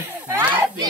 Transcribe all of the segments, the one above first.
Happy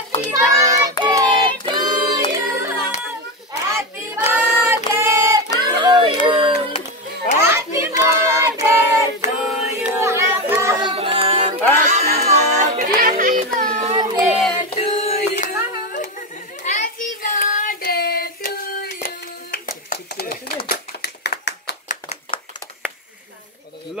ल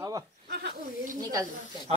अब